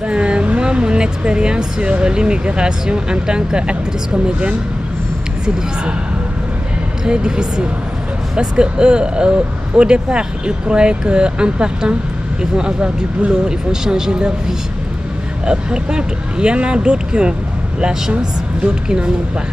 Ben, moi, mon expérience sur l'immigration en tant qu'actrice comédienne, c'est difficile. Très difficile. Parce que eux, euh, au départ, ils croyaient qu'en partant, ils vont avoir du boulot, ils vont changer leur vie. Euh, par contre, il y en a d'autres qui ont la chance, d'autres qui n'en ont pas.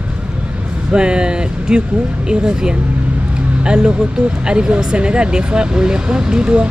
Ben, du coup, ils reviennent. À leur retour, arrivé au Sénégal, des fois, on les pointe du doigt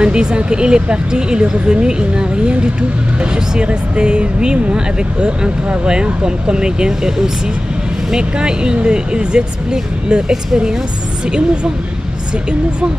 en disant qu'il est parti, il est revenu, il n'a rien du tout. Je suis restée huit mois avec eux en travaillant comme comédienne et aussi. Mais quand ils, expliquent leur expérience, c'est émouvant. C'est émouvant.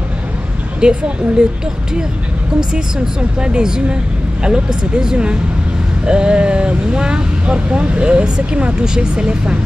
Des fois, on les torture comme si ce ne sont pas des humains, alors que c'est des humains. Euh, moi, par contre, euh, ce qui m'a touché, c'est les femmes.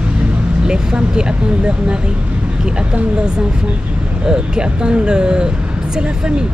Les femmes qui attendent leur mari, qui attendent leurs enfants, euh, qui attendent... C'est la famille.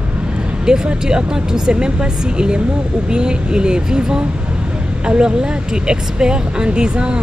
Des fois, tu attends, tu ne sais même pas s'il est mort ou bien il est vivant. Alors là, tu espères en disant,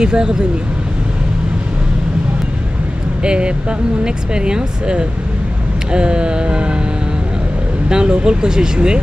il va revenir. Et par mon expérience, euh, euh, dans le rôle que j'ai joué,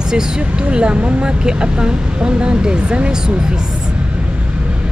c'est surtout la maman qui attend pendant des années son fils.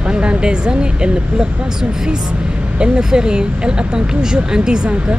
Pendant des années, elle ne pleure pas son fils, elle ne fait rien. Elle attend toujours en disant que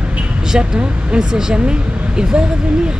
j'attends, on ne sait jamais, il va revenir.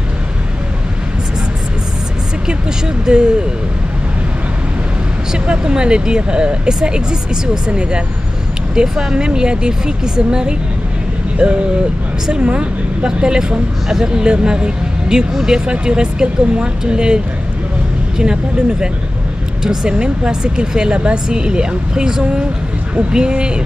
C'est quelque chose de... Je ne sais pas comment le dire. Et ça existe ici au Sénégal. Des fois, même, il y a des filles qui se marient euh, seulement par téléphone avec leur mari. Du coup, des fois, tu restes quelques mois, tu, tu n'as pas de nouvelles. Tu ne sais même pas ce qu'il fait là-bas, s'il est en prison ou bien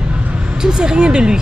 tu ne sais rien de lui.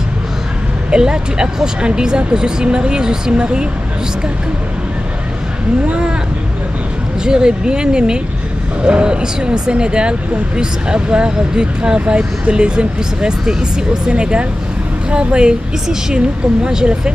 Et là, tu accroches en disant que je suis mariée, je suis mariée, jusqu'à quand? Moi, j'aurais bien aimé, euh, ici au Sénégal, qu'on puisse avoir du travail pour que les hommes puissent rester ici au Sénégal, travailler ici chez nous comme moi je le fais.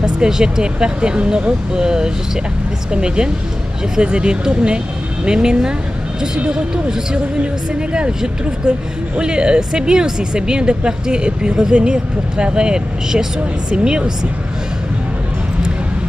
Parce que j'étais partie en Europe, euh, je suis actrice comédienne, je faisais des tournées. Mais maintenant, je suis de retour, je suis revenue au Sénégal. Je trouve que c'est bien aussi, c'est bien de partir et puis revenir pour travailler chez soi, c'est mieux aussi.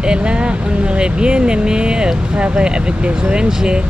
Et là, on aurait bien aimé travailler avec des ONG,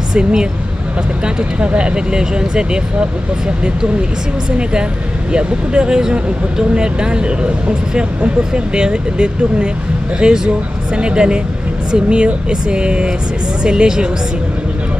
c'est mieux. Parce que quand tu travailles avec les jeunes, des fois, on peut faire des tournées. Ici au Sénégal, il y a beaucoup de régions, on peut tourner dans le, on peut faire, on peut faire des, des tournées réseau sénégalais. C'est mieux et c'est léger aussi.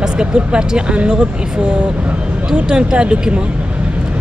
Parce que pour partir en Europe, il faut tout un tas de documents.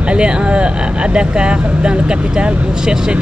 Aller à, Dakar, dans le capital, pour chercher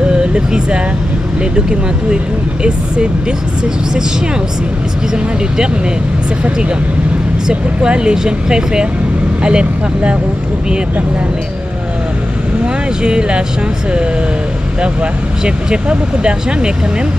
euh, le visa, les documents, tout et tout. Et c'est chiant aussi, excusez-moi du terme, mais c'est fatigant. C'est pourquoi les jeunes préfèrent aller par la route ou bien par la mer. Euh, moi, j'ai la chance euh, d'avoir. J'ai pas beaucoup d'argent, mais quand même,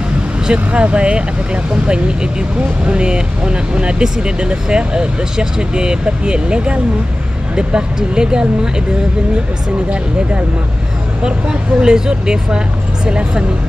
je travaillais avec la compagnie et du coup, on, a décidé de le faire, euh, de chercher des papiers légalement, de partir légalement et de revenir au Sénégal légalement. Par contre, pour les autres, des fois, c'est la famille.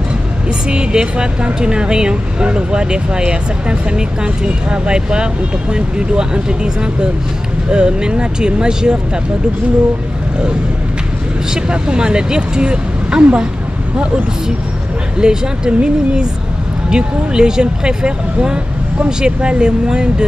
Ici, des fois, quand tu n'as rien, on le voit des fois, il y a certaines familles, quand tu ne travailles pas, on te pointe du doigt en te disant que euh, maintenant tu es majeur, tu n'as pas de boulot. Euh, je ne sais pas comment le dire, tu es en bas, pas au-dessus. Les gens te minimisent. Du coup, les jeunes préfèrent, bon, comme je n'ai pas les moyens de,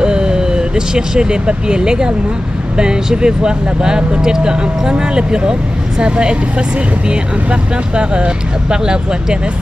euh, de chercher des papiers légalement, ben, je vais voir là-bas, peut-être qu'en prenant le pirogue, ça va être facile ou bien en partant par, euh, par la voie terrestre,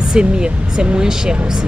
c'est mieux, c'est moins cher aussi.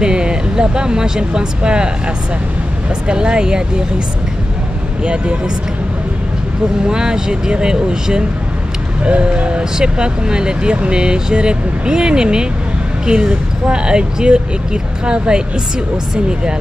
Ben, là-bas, moi, je ne pense pas à ça. Parce que là, il y a des risques. Il y a des risques. Pour moi, je dirais aux jeunes, euh, je ne sais pas comment le dire, mais j'aurais bien aimé qu'ils croient à Dieu et qu'ils travaillent ici au Sénégal.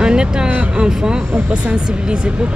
En étant enfant, on peut sensibiliser beaucoup.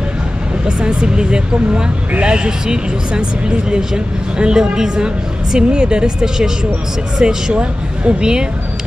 On peut sensibiliser comme moi. Là, je suis, je sensibilise les jeunes en leur disant c'est mieux de rester chez ses choix ou bien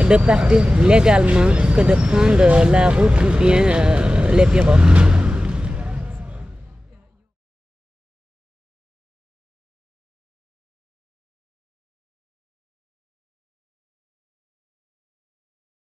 de partir légalement que de prendre la route ou bien euh, les pirogues.